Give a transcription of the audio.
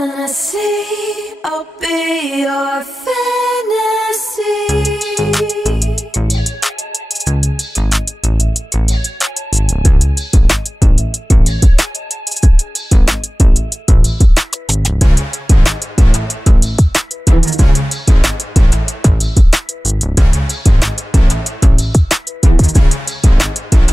When I see, I'll be your fan.